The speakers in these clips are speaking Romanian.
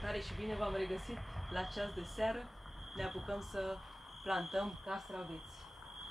Salutare și bine v-am regăsit la ceas de seară. Ne apucăm să plantăm castraveți.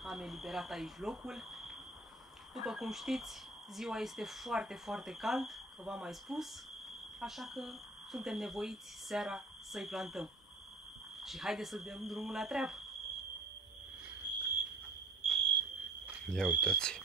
Am eliberat aici locul. După cum știți, ziua este foarte, foarte cald, că v-am mai spus, așa că suntem nevoiți seara să-i plantăm. Și haide să dăm drumul la treabă. Ia uitați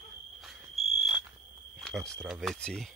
castraveții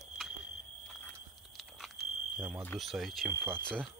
i-am adus aici în față.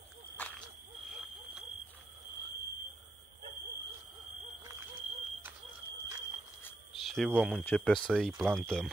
Și vom începe să îi plantăm.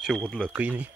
Ce urlă câinii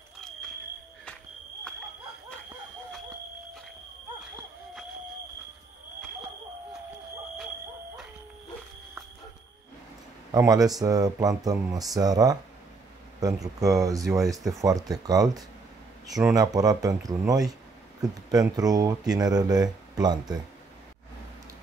Am ales să plantăm seara pentru că ziua este foarte cald și nu neapărat pentru noi, cât pentru tinerele plante.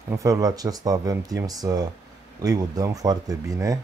În felul acesta avem timp să îi udăm foarte bine,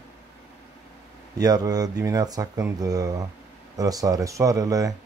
iar dimineața când răsare soarele,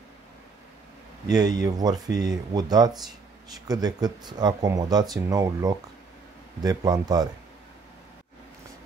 ei vor fi udați și cât de cât acomodați în nou loc de plantare.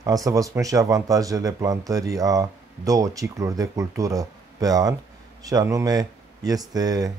Am să vă spun și avantajele plantării a două cicluri de cultură pe an și anume este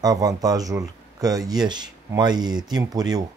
avantajul că ieși mai timpuriu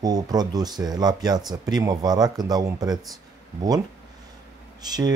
cu produse la piață primăvara când au un preț bun și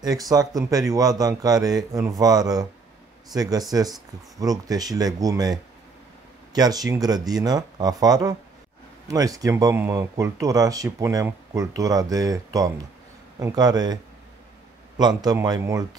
exact în perioada în care în vară se găsesc fructe și legume chiar și în grădină afară, noi schimbăm uh, cultura și punem cultura de toamnă, în care plantăm mai mult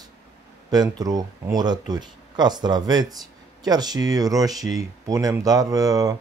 pentru murături. Castraveți, chiar și roșii punem, dar uh,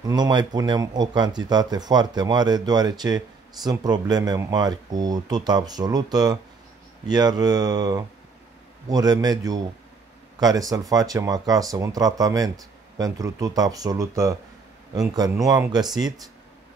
nu mai punem o cantitate foarte mare, deoarece sunt probleme mari cu tuta absolută, iar uh, un remediu care să-l facem acasă, un tratament pentru tuta absolută, încă nu am găsit.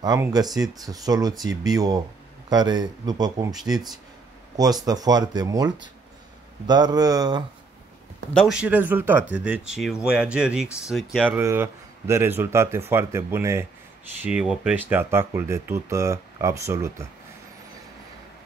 Am găsit soluții bio care, după cum știți, costă foarte mult, dar uh, dau și rezultate. Deci Voyager X chiar uh, dă rezultate foarte bune și oprește atacul de tută absolută.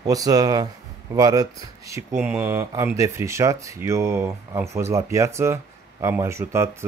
O să vă arăt și cum uh, am defrișat. Eu am fost la piață, am ajutat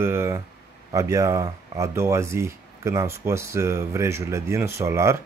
abia a doua zi când am scos uh, vrejurile din solar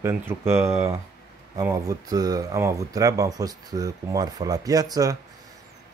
pentru că am avut, uh, am avut treabă, am fost uh, cu marfă la piață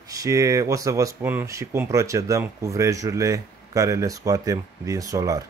și o să vă spun și cum procedăm cu vrejurile care le scoatem din solar.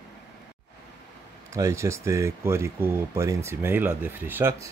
Aici este Cori cu părinții mei la defrișat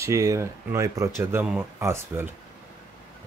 și noi procedăm astfel.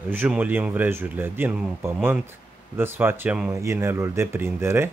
Jumulim vrejurile din pământ, desfacem inelul de prindere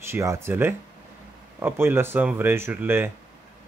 și ațele, apoi lăsăm vrejurile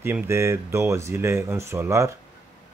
timp de două zile în solar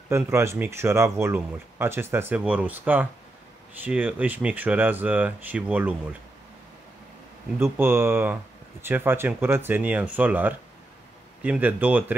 pentru a-și micșora volumul. Acestea se vor usca și își micșorează și volumul. După ce facem curățenie în solar, timp de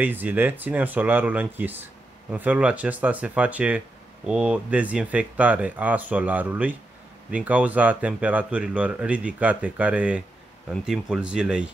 2-3 zile ținem solarul închis. În felul acesta se face o dezinfectare a solarului din cauza temperaturilor ridicate care în timpul zilei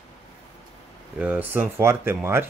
uh, sunt foarte mari.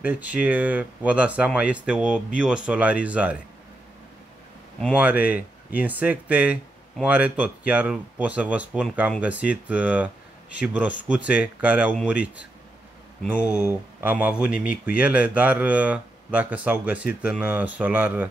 Deci, uh, vă dați seama, este o biosolarizare. Moare insecte, moare tot. Chiar pot să vă spun că am găsit uh, și broscuțe care au murit. Nu am avut nimic cu ele, dar dacă s-au găsit în solar,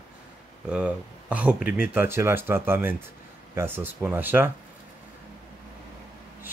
au primit același tratament, ca să spun așa.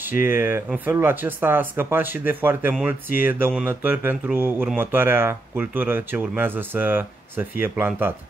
Și în felul acesta a scăpat și de foarte mulți dăunători pentru următoarea cultură ce urmează să, să fie plantată.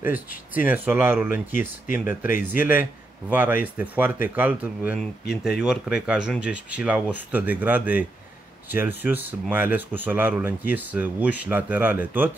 Deci ține solarul închis timp de 3 zile, vara este foarte cald, în interior cred că ajunge și la 100 de grade Celsius, mai ales cu solarul închis, uși laterale tot.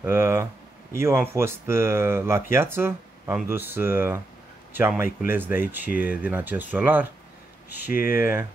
Uh, eu am fost uh, la piață, am dus uh, ce am mai cules de aici din acest solar, și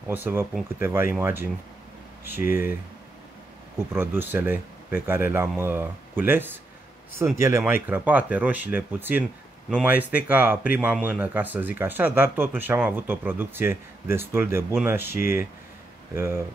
o să vă pun câteva imagini și cu produsele pe care le-am uh, cules. Sunt ele mai crăpate, roșiile puțin, nu mai este ca prima mână, ca să zic așa, dar totuși am avut o producție destul de bună și uh,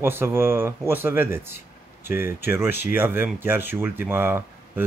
o, să vă, o să vedeți ce, ce roșii avem chiar și ultima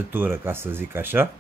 tură, ca să zic așa.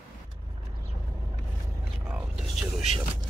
Uite ce roșii am.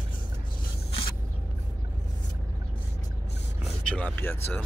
La piață.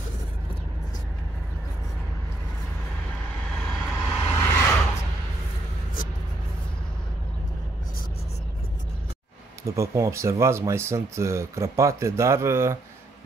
După cum observați, mai sunt uh, crăpate, dar uh,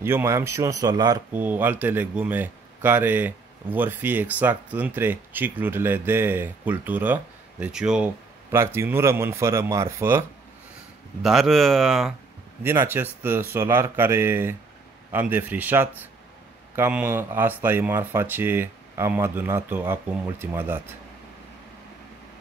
eu mai am și un solar cu alte legume care vor fi exact între ciclurile de cultură. Deci eu practic nu rămân fără marfă, dar uh, din acest solar care am defrișat, cam asta e marfa ce am adunat-o acum ultima dată.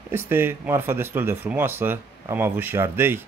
Este marfa destul de frumoasă, am avut și ardei,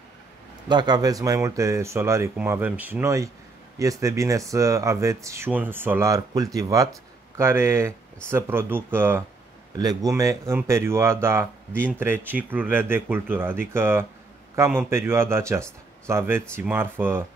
dacă aveți mai multe solari cum avem și noi, este bine să aveți și un solar cultivat care să producă legume în perioada dintre ciclurile de cultură, adică cam în perioada aceasta. Să aveți marfă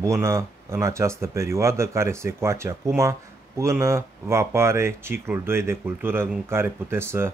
bună în această perioadă care se coace acum până va apare ciclul 2 de cultură în care puteți să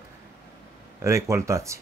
recoltați.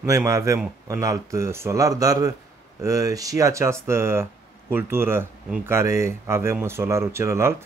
Noi mai avem în alt uh, solar, dar uh, și această cultură în care avem în solarul celălalt,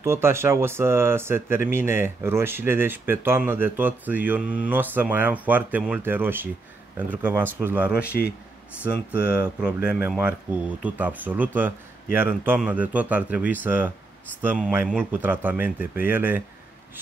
tot așa o să se termine roșiile, deci pe toamnă de tot eu nu o să mai am foarte multe roșii, pentru că v-am spus la roșii sunt uh, probleme mari cu tuta absolută, iar în toamnă de tot ar trebui să stăm mai mult cu tratamente pe ele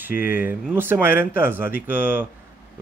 și nu se mai rentează, adică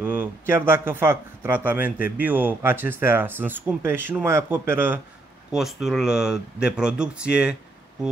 Uh, chiar dacă fac tratamente bio, acestea sunt scumpe și nu mai acoperă costul uh, de producție cu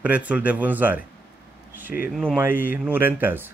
prețul de vânzare și nu mai nu rentează.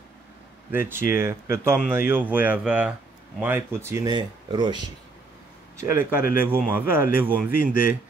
Deci pe toamnă eu voi avea mai puține roșii. Cele care le vom avea, le vom vinde,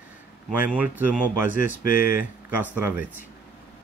mai mult mă bazez pe castraveți.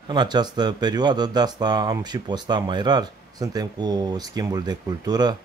În această perioadă, de asta am și postat mai rar, suntem cu schimbul de cultură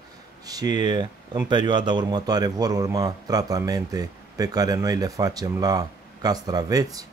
și în perioada următoare vor urma tratamente pe care noi le facem la castraveți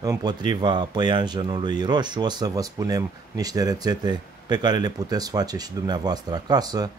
împotriva păianjenului roșu. O să vă spunem niște rețete pe care le puteți face și dumneavoastră acasă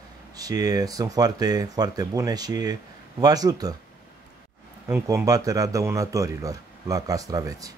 și sunt foarte, foarte bune și vă ajută în combaterea dăunătorilor la castraveți.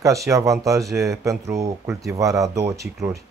Ca și avantaje pentru cultivarea a două cicluri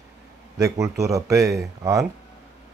de cultură pe an,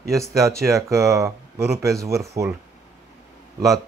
este aceea că rupeți vârful la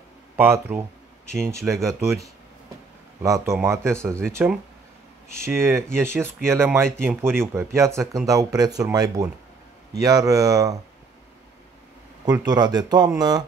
4-5 legături la tomate, să zicem, și ieșiți cu ele mai timpuriu pe piață când au prețul mai bun. Iar uh, cultura de toamnă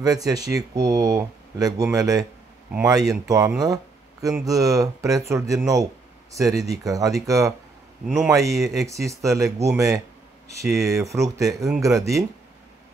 veți ieși cu legumele mai în toamnă când uh, prețul din nou se ridică. Adică nu mai există legume și fructe în grădini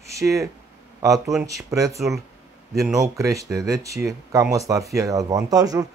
și atunci prețul din nou crește. Deci cam ăsta ar fi avantajul.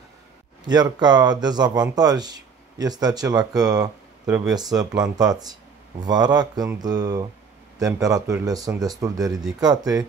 Iar ca dezavantaj este acela că trebuie să plantați vara când uh, temperaturile sunt destul de ridicate.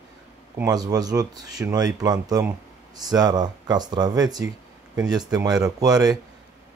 Cum ați văzut și noi plantăm seara castraveții când este mai răcoare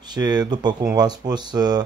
și după cum v-am spus uh,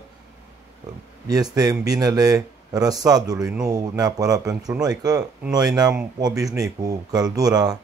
este în binele răsadului, nu neapărat pentru noi, că noi ne-am obișnuit cu căldura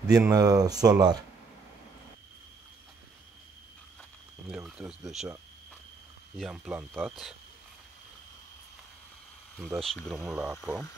din uh, solar. Ia uitați, deja i-am plantat. Am dat și drumul la apă.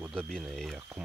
Se udă bine ei acum.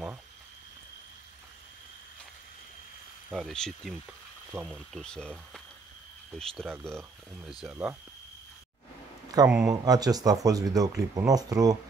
Are și timp pământul să își tragă umezeala. Cam acesta a fost videoclipul nostru.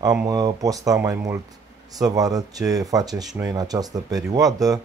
Am uh, postat mai mult să vă arăt ce facem și noi în această perioadă.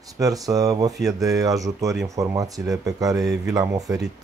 Sper să vă fie de ajutor informațiile pe care vi le-am oferit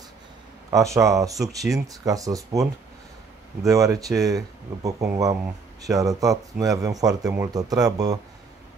așa succint, ca să spun, deoarece, după cum v-am și arătat, noi avem foarte multă treabă,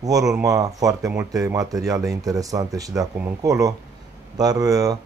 Vor urma foarte multe materiale interesante și de acum încolo, dar uh,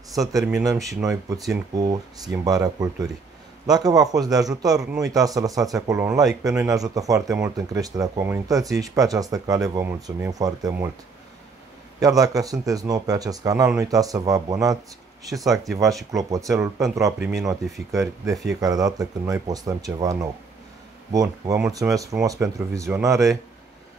să terminăm și noi puțin cu schimbarea culturii. Dacă v-a fost de ajutor, nu uitați să lăsați acolo un like, pe noi ne ajută foarte mult în creșterea comunității și pe această cale vă mulțumim foarte mult. Iar dacă sunteți nou pe acest canal, nu uitați să vă abonați și să activați și clopoțelul pentru a primi notificări de fiecare dată când noi postăm ceva nou. Bun, vă mulțumesc frumos pentru vizionare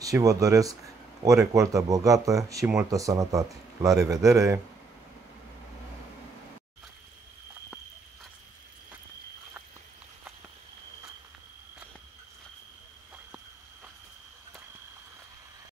și vă doresc o recoltă bogată și multă sănătate. La revedere!